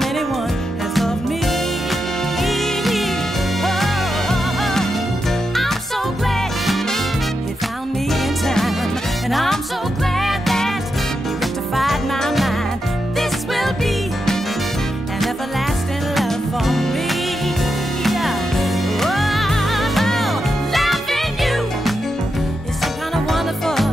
from anyone.